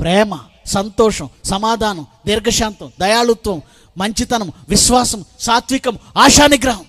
ప్రేమ సంతోషం సమాధానం దీర్ఘశాంతం దయాళుత్వం మంచితనం విశ్వాసం సాత్వికం ఆశానిగ్రహం.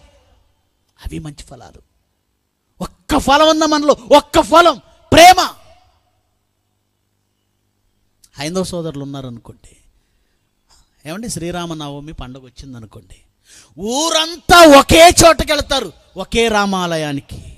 అవి మంచి ఫలాలు. ఒక్క ఫలం ఉన్న మనలో ఒక్క ఫలం ప్రేమ. హైందవ సోదరులు ఉన్నారనుకోండి ఏమండి? శ్రీరామనవమి పండుగ వచ్చిందనుకోండి. ఊరంతా ఒకే చోటకి వెళ్తారు ఒకే రామాలయానికి.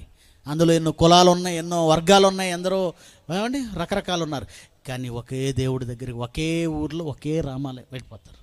అందులో ఎన్నో కులాలు ఉన్నాయి ఎన్నో వర్గాలు ఉన్నాయి ఎందరో ఏమండి? రకరకాలు ఉన్నారు కానీ ఒకే దేవుడి దగ్గరికి ఒకే ఊర్లో ఒకే రామాలయం వెళ్ళిపోతారు.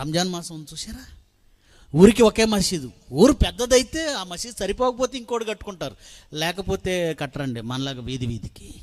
రంజాన్ మాసం చూసారా ఊరికి ఒకే మసీదు. ఊరు పెద్దదైతే ఆ మసీదు సరిపోకపోతే ఇంకోటి కట్టుకుంటారు. లేకపోతే కట్టరండి మనలాగా వీధి వీధికి.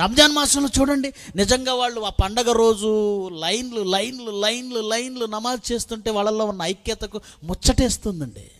రంజాన్ మాసంలో చూడండి నిజంగా వాళ్ళు ఆ పండగ రోజు లైన్లు లైన్లు లైన్లు లైన్లు నమాజ్ చేస్తుంటే వాళ్ళల్లో ఉన్న ఐక్యతకు ముచ్చటేస్తుందండి.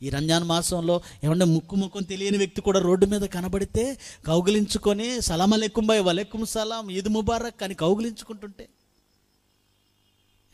ఈ రంజాన్ మాసంలో ఏమంటే ముక్కు ముఖం తెలియని వ్యక్తి కూడా రోడ్డు మీద కనబడితే కౌగిలించుకొని సలాం అలెక్కుం బాయ్ వలెక్కుం సలాం ఇది ముబారక్ అని కౌగిలించుకుంటుంటే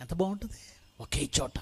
ఎంత బాగుంటుంది? ఒకే చోట.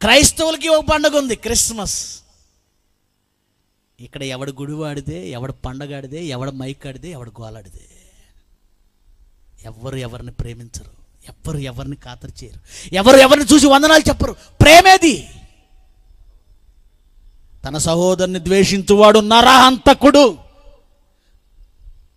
క్రైస్తవులకి ఒక పండుగ ఉంది క్రిస్మస్. ఇక్కడ ఎవడు గుడివాడిదే ఎవడు పండగాడిదే ఎవడ మైకాడిదే ఎవడు గోలాడిదే ఎవరు ఎవరిని ప్రేమించరు. ఎవరు ఎవరిని ఖాతరు చేయరు. ఎవరు ఎవరిని చూసి వందనాలు చెప్పరు. ప్రేమేది? తన సహోదరుని ద్వేషించువాడు నరహంతకుడు.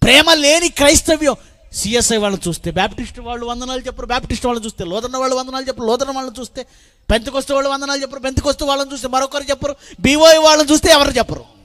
ప్రేమ లేని క్రైస్తవ్యం. సిఎస్ఐ వాళ్ళని చూస్తే బ్యాప్టిస్ట్ వాళ్ళు వందనాలు చెప్పరు. బ్యాప్టిస్ట్ వాళ్ళని చూస్తే లోదన్న వాళ్ళు వందనాలు చెప్పరు. లోదన్న వాళ్ళని చూస్తే పెంతకొస్తే వాళ్ళు వందనాలు చెప్పరు. పెంతకొస్తే వాళ్ళని చూస్తే మరొకరు చెప్పరు. బీఓఐ వాళ్ళని చూస్తే ఎవరు చెప్పరు?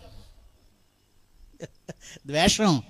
ద్వేషం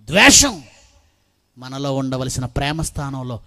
ద్వేషం. మనలో ఉండవలసిన ప్రేమ స్థానంలో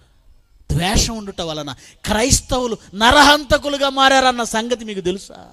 ద్వేషం ఉండటం వలన క్రైస్తవులు నరహంతకులుగా మారారన్న సంగతి మీకు తెలుసా?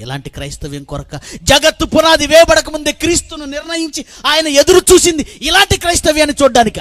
ఇలాంటి క్రైస్తవ్యం కొరక జగత్తు పునాది వేయబడక ముందే క్రీస్తును నిర్ణయించి ఆయన ఎదురు చూసింది ఇలాంటి క్రైస్తవ్యాన్ని చూడ్డానిక.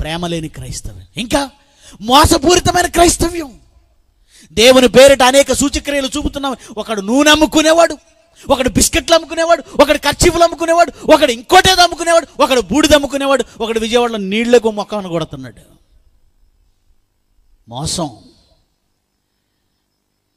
ప్రేమ లేని క్రైస్తవ్యం. ఇంకా మోసపూరితమైన క్రైస్తవ్యం. దేవుని పేరిట అనేక సూచక్రియలు చూపుతున్నాం. ఒకడు నూనె అమ్ముకునేవాడు. ఒకడు బిస్కెట్లు అమ్ముకునేవాడు ఒకడు కర్చీఫ్లు అమ్ముకునేవాడు ఒకడు ఇంకోటేది అమ్ముకునేవాడు ఒకడు బూడిద అమ్ముకునేవాడు ఒకడు విజయవాడలో నీళ్ళకు మొక్కను కొడుతున్నాడు మోసం.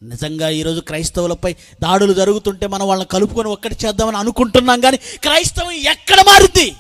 నిజంగా ఈరోజు క్రైస్తవులపై దాడులు జరుగుతుంటే మనం వాళ్ళని కలుపుకొని ఒక్కటి చేద్దామని అనుకుంటున్నాం కానీ క్రైస్తవం ఎక్కడ మారుద్ది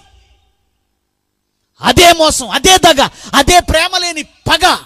అదే మోసం అదే దగ అదే ప్రేమ లేని పగ.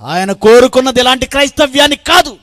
ఆయన కోరుకున్నది ఇలాంటి క్రైస్తవ్యాన్ని కాదు.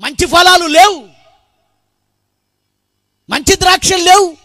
మంచి ఫలాలు లేవు. మంచి ద్రాక్షలు లేవు.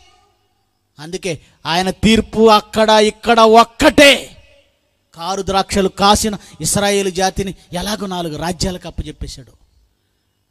అందుకే ఆయన తీర్పు అక్కడ ఇక్కడ ఒక్కటే. కారు ద్రాక్షలు కాసిన ఇస్రాయేల్ జాతిని ఎలాగో నాలుగు రాజ్యాలకు అప్పచెప్పేశాడు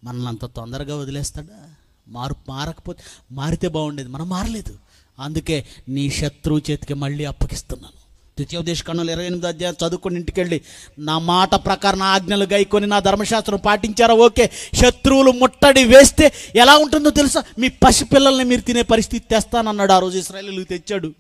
మనల్ని అంత తొందరగా వదిలేస్తాడా? మారు మారకపోతే మారితే బాగుండేది. మనం మారలేదు. అందుకే నీ శత్రువు చేతికి మళ్ళీ అప్పగిస్తున్నాను. ద్వితీయోపదేశ కన్నులు ఇరవై ఎనిమిది అధ్యాయం చదువుకుని ఇంటికి వెళ్ళి నా మాట ప్రకారం నా ఆజ్ఞలు గైకొని నా ధర్మశాస్త్రం పాటించారా ఓకే. శత్రువులు ముట్టడి వేస్తే ఎలా ఉంటుందో తెలుసా? మీ పసిపిల్లల్ని మీరు తినే పరిస్థితి తెస్తానన్నాడు ఆ రోజు ఇస్రాయలు తెచ్చాడు.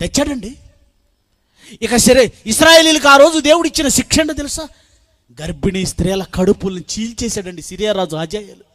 తెచ్చాడండి. ఇక సరే ఇస్రాయలీలకు ఆ రోజు దేవుడు ఇచ్చిన శిక్ష తెలుసా? గర్భిణీ స్త్రీల కడుపుల్ని చీల్చేశాడండి సిరియా రాజు అజయాలు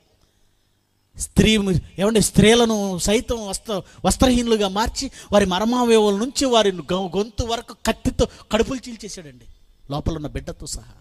స్త్రీ ఏమంటే స్త్రీలను సైతం వస్త్ర వస్త్రహీనులుగా మార్చి వారి మరమావయవుల నుంచి వారి గొ- గొంతు వరకు కత్తితో కడుపులు చీల్చేశాడండి. లోపల ఉన్న బిడ్డతో సహా.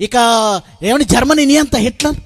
ఇక ఏమంటే జర్మనీ నియంత హిట్లర్?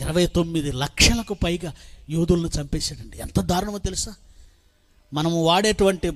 ఇరవై తొమ్మిది లక్షలకు పైగా యోధులను చంపేశాడండి. ఎంత దారుణమో తెలుసా? మనము వాడేటువంటి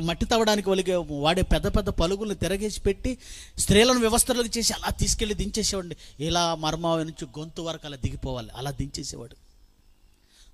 మట్టి తవ్వడానికి వలిగే వాడే పెద్ద పెద్ద పలుగులను తిరగేసి పెట్టి స్త్రీలను వ్యవస్థలకు చేసి అలా తీసుకెళ్ళి దించేసేవాడిని. ఇలా మర్మ నుంచి గొంతు వరకు అలా దిగిపోవాలి. అలా దించేసేవాడు.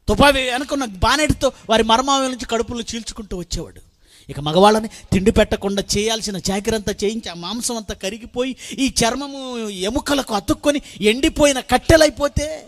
తుపావి వెనుకున్న బానేటితో వారి మర్మావి నుంచి కడుపులు చీల్చుకుంటూ వచ్చేవాడు. ఇక మగవాళ్ళని తిండి పెట్టకుండా చేయాల్సిన చాకరంతా చేయించి ఆ మాంసం అంతా కరిగిపోయి ఈ చర్మము ఎముకలకు అతుక్కొని ఎండిపోయిన కట్టెలైపోతే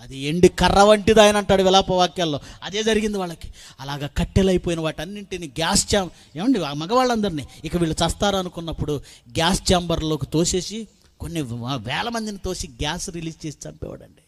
అది ఎండి కర్ర వంటిది ఆయన అంటాడు విలాప వాక్యాల్లో అదే జరిగింది వాళ్ళకి. అలాగా కట్టెలైపోయిన వాటన్నింటిని గ్యాస్ చాం ఏమండి ఆ మగవాళ్ళందరినీ. ఇక వీళ్ళు చస్తారు అనుకున్నప్పుడు గ్యాస్ చాంబర్లోకి తోసేసి కొన్ని వేల మందిని తోసి గ్యాస్ రిలీజ్ చేసి చంపేవాడండి.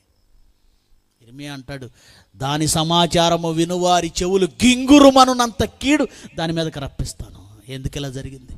ఇరిమే అంటాడు దాని సమాచారము వినువారి చెవులు గింగురుమనునంత కీడు దాని మీదకి రప్పిస్తాను. ఎందుకు ఇలా జరిగింది?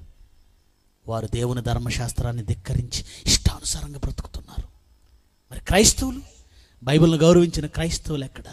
వారు దేవుని ధర్మశాస్త్రాన్ని ధిక్కరించి ఇష్టానుసారంగా బ్రతుకుతున్నారు. మరి క్రైస్తవులు బైబిల్ను గౌరవించిన క్రైస్తవులు ఎక్కడ?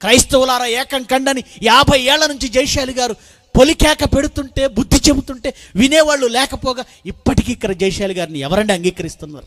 క్రైస్తవులారా ఏకం కండని యాభై ఏళ్ళ నుంచి జైశాలి గారు పొలికేక పెడుతుంటే బుద్ధి చెబుతుంటే వినేవాళ్ళు లేకపోగా ఇప్పటికీ ఇక్కడ జైశాలి గారిని ఎవరండి అంగీకరిస్తున్నారు?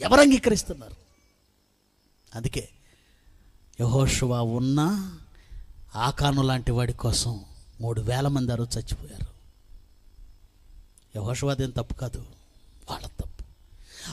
ఎవరు అంగీకరిస్తున్నారు? అందుకే యహోషువా ఉన్న ఆకాను లాంటి వాడి కోసం మూడు వేల మంది అరు చచ్చిపోయారు. యహోషువాదేం తప్పు కాదు వాళ్ళ తప్పు.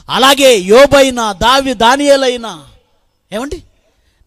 అలాగే యోబైనా దావి దానియలైనా ఏమండి?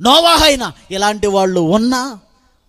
నోవాహైనా ఇలాంటి వాళ్ళు ఉన్నా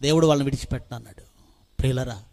దేవుడు వాళ్ళని విడిచిపెట్టనన్నాడు ప్రియులరా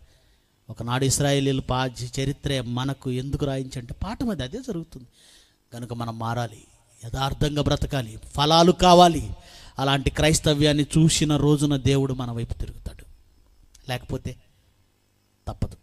ఒకనాడు ఇస్రాయేలీలు పా చరిత్రే మనకు ఎందుకు రాయించంటే పాఠం అది అదే జరుగుతుంది. కనుక మనం మారాలి యథార్థంగా బ్రతకాలి ఫలాలు కావాలి. అలాంటి క్రైస్తవ్యాన్ని చూసిన రోజున దేవుడు మన వైపు తిరుగుతాడు. లేకపోతే తప్పదు.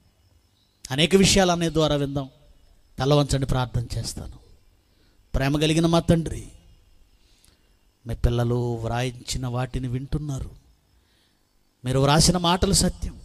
అనేక విషయాలు అనే ద్వారా విందాం. తలవంచండి ప్రార్థన చేస్తాను. ప్రేమ కలిగిన మా తండ్రి మీ పిల్లలు వ్రాయించిన వాటిని వింటున్నారు. మీరు వ్రాసిన మాటలు సత్యం.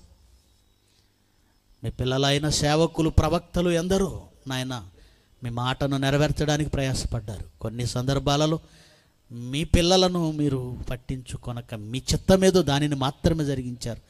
మీ పిల్లలైన సేవకులు ప్రవక్తలు ఎందరో నాయన మీ మాటను నెరవేర్చడానికి ప్రయాసపడ్డారు. కొన్ని సందర్భాలలో మీ పిల్లలను మీరు పట్టించుకొనక మీ చిత్తమేదో దానిని మాత్రమే జరిగించారు.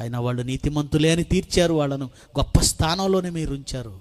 అయినా వాళ్ళు నీతిమంతులే అని తీర్చారు వాళ్ళను గొప్ప స్థానంలోనే మీరు ఉంచారు.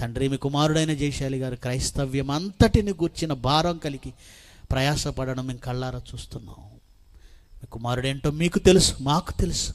తండ్రి మీ కుమారుడైన జయశాలి గారు క్రైస్తవ్యం అంతటిని గూర్చిన భారం కలిగి ప్రయాసపడడం మేము కళ్ళారా చూస్తున్నాం. మీ కుమారుడేంటో మీకు తెలుసు మాకు తెలుసు.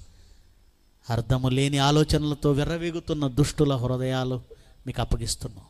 అర్థము లేని ఆలోచనలతో విర్రవీగుతున్న దుష్టుల హృదయాలు మీకు అప్పగిస్తున్నాం.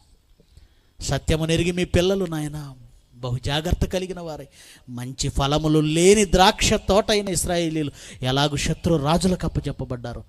సత్యము నెరిగి మీ పిల్లలు నాయన బహు జాగ్రత్త కలిగిన వారే. మంచి ఫలములు లేని ద్రాక్ష తోట అయిన ఇస్రాయేలీలు ఎలాగూ శత్రు రాజులకు అప్పచెప్పబడ్డారో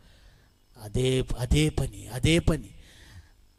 అదే అదే పని అదే పని.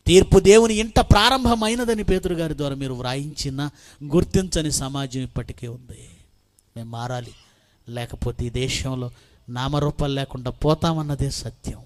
తీర్పు దేవుని ఇంట ప్రారంభమైనదని పేతురు గారి ద్వారా మీరు వ్రాయించిన గుర్తించని సమాజం ఇప్పటికే ఉంది. మేము మారాలి. లేకపోతే ఈ దేశంలో నామరూపాలు లేకుండా పోతామన్నదే సత్యం.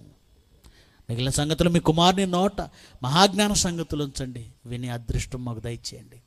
మిగిలిన సంగతులు మీ కుమారుని నోట మహాజ్ఞాన సంగతులు ఉంచండి. విని అదృష్టం మాకు దయచేయండి.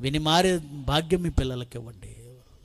విని మారే భాగ్యం మీ పిల్లలకి ఇవ్వండి.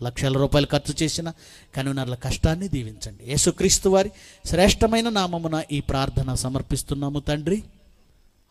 లక్షల రూపాయలు ఖర్చు చేసిన కనునర్ల కష్టాన్ని దీవించండి. యేసుక్రీస్తు వారి శ్రేష్టమైన నామమున ఈ ప్రార్థన సమర్పిస్తున్నాము తండ్రి.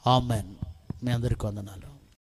ఆమెన్. మీ అందరికీ వందనాలు.